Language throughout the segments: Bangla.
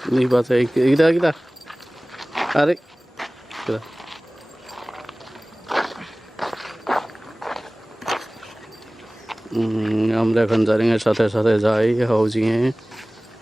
Kita. Tarik. Kita. উম, আমরা এখন জারিংয়ের সাথে সাথে যাই হাউজিংয়ে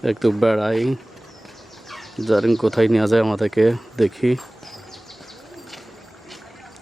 একটু বেড়াই জারিং কোথায় নিয়ে যায় আমাদেরকে দেখি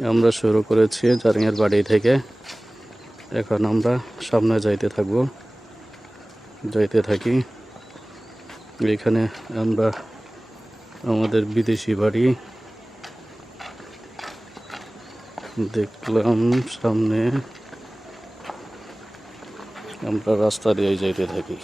আমরা শুরু করেছি জারিংয়ের বাড়ি থেকে এখন আমরা সামনে যাইতে থাকব যাইতে থাকি এখানে আমরা আমাদের বিদেশি বাড়ি দেখলাম সামনে। আমরা রাস্তা দিয়ে যাইতে থাকি।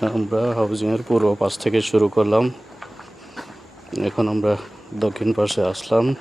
আমরা হাউজিংয়ের পূর্ব পাশ থেকে শুরু করলাম। এখন আমরা দক্ষিণ পাশে আসলাম।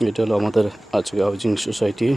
এটা হলো আমাদের আজকে হাউজিং সোসাইটি।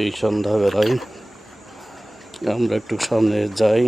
এই সন্ধ্যাবেলায় আমরা একটু সামনে যাই।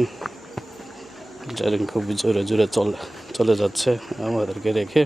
যারা খুব জোরে জোরে চলে চলে যাচ্ছে আমাদেরকে রেখে।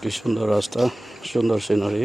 কি সুন্দর রাস্তা, সুন্দর সিনারি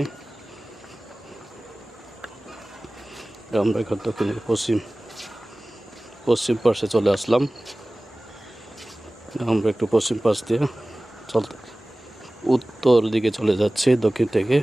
আমরা এখন দক্ষিণ পশ্চিম পশ্চিম পাশে চলে আসলাম। আমরা একটু পশ্চিম পাশ দিয়ে চলতে উত্তর দিকে চলে যাচ্ছি, দক্ষিণ থেকে।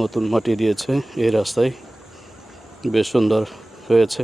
নতুন মাটি দিয়েছে, এই রাস্তায়। বেশ সুন্দর হয়েছে।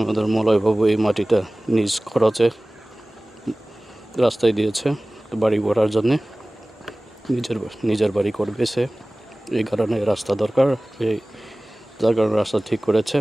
আমাদের মলয়বাবু এই মাটিটা নিজ খরচে রাস্তায় দিয়েছে, বাড়ি করার জন্যে। নিজের নিজের বাড়ি করবে সে। এই কারণে রাস্তা দরকার, এই যার কারণে রাস্তা ঠিক করেছে।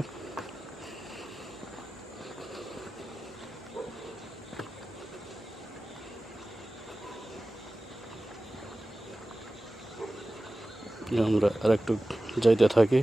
আমরা আর একটু যাইতে থাকি।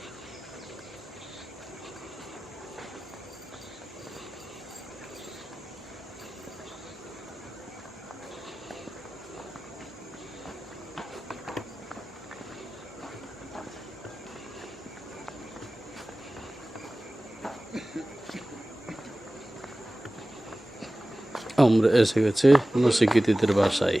আমরা এসে গেছি নসিকিতিদের বাসায়।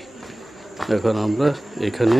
এখন আমরা এখানে